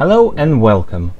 Hello and welcome.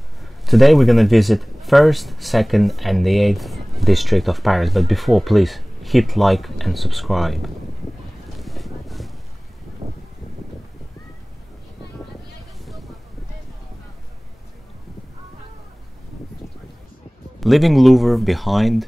Today we're gonna visit 1st, 2nd and the 8th district of Paris, but before please hit like and subscribe. Leaving Louvre behind,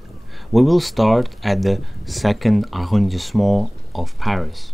we will start at the 2nd arrondissement of Paris.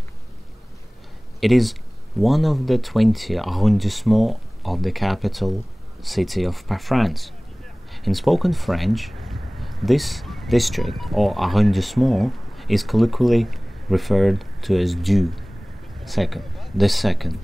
It is one of the 20 arrondissements of the capital city of France. In spoken French, this district or arrondissement is colloquially referred to as du, second, the second.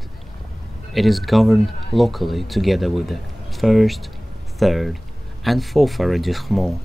It is governed locally together with the first, third, and fourth arrondissement,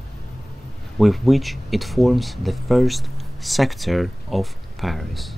with which it forms the first sector of Paris.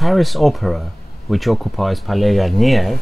Paris Opera, which occupies Palais Garnier,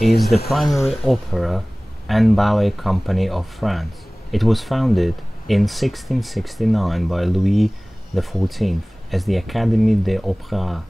is the primary opera and ballet company of France. It was founded in 1669 by Louis XIV as the Académie des Opéras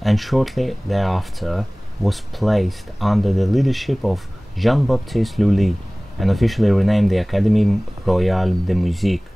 and shortly thereafter was placed under the leadership of Jean-Baptiste Lully and officially renamed the Académie Royale de Musique,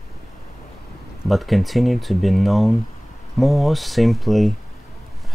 but continued to be known more simply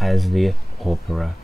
as the opera.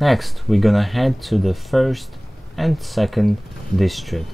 Next, we're gonna head to the first and second district.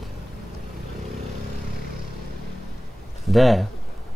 There,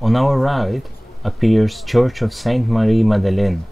on our right, appears Church of Sainte Marie Madeleine,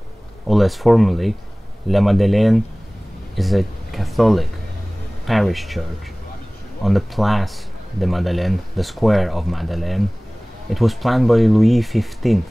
or less formally, La Madeleine is a Catholic parish church. On the Place de Madeleine, the square of Madeleine, it was planned by Louis XV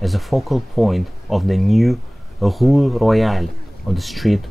as a focal point of the new Rue Royale, or the street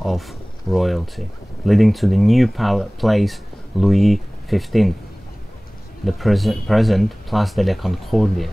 of royalty, leading to the new place Louis XV, the present, present Place de la Concorde.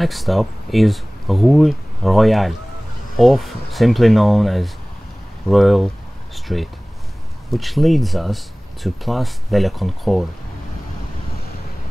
Next up is Rue Royale, or simply known as Royal Street, which leads us to Place de la Concorde,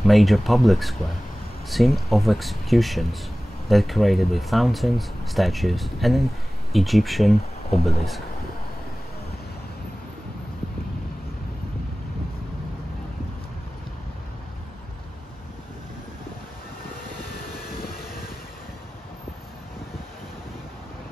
major public square, scene of executions decorated with fountains, statues, and an Egyptian obelisk.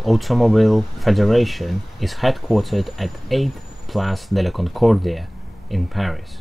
Automobile Federation is headquartered at 8 Place de la Concorde in Paris.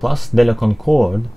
Place de la Concorde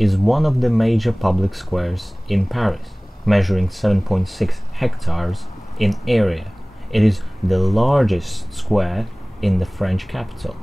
is one of the major public squares in Paris, measuring 7.6 hectares in area. It is the largest square in the French capital.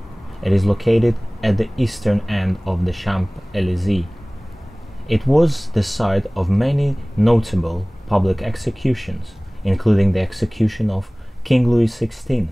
It is located at the eastern end of the Champs-Élysées it was the site of many notable public executions, including the execution of King Louis XVI,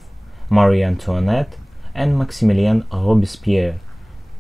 Marie Antoinette, and Maximilien Robespierre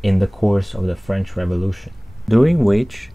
in the course of the French Revolution, during which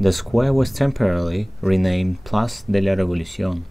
the square was temporarily renamed Place de la Révolution.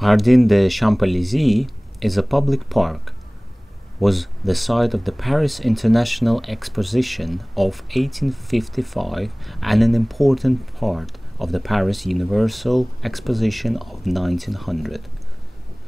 Jardin des Champs-Élysées is a public park was the site of the Paris International Exposition of 1855 and an important part of the Paris Universal Exposition of 1900,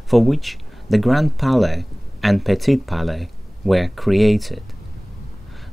for which the Grand Palais and Petit Palais were created.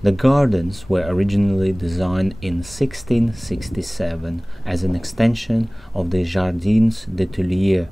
The gardens were originally designed in 1667 as an extension of the Jardins des Tuileries,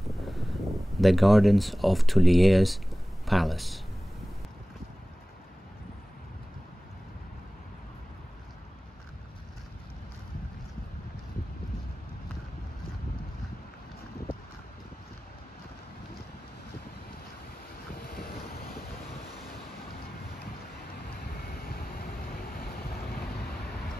the gardens of Tuileries Palace.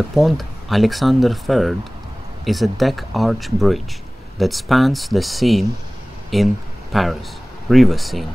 The Pont Alexander III is a deck arch bridge that spans the Seine in Paris, River Seine.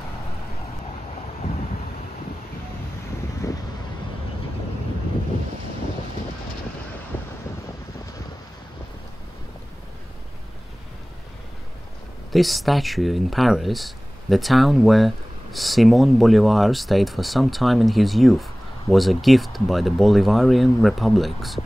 This statue in Paris, the town where Simon Bolivar stayed for some time in his youth, was a gift by the Bolivarian republics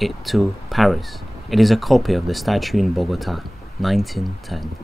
it to Paris. It is a copy of the statue in Bogota, 1910.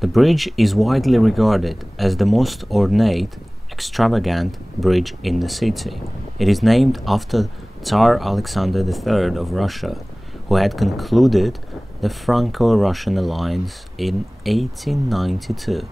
The bridge is widely regarded as the most ornate, extravagant bridge in the city. It is named after Tsar Alexander III of Russia, who had concluded the Franco-Russian alliance in 1892.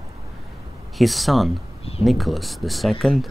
His son, Nicholas II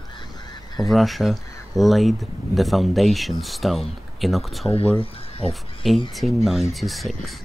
of Russia laid the foundation stone in October of 1896.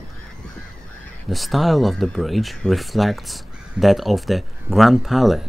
The style of the bridge reflects that of the Grand Palais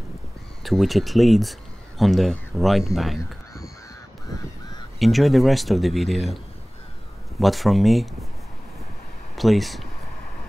to which it leads on the right bank. Enjoy the rest of the video, but from me, please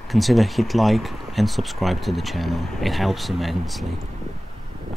consider hit like and subscribe to the channel, it helps immensely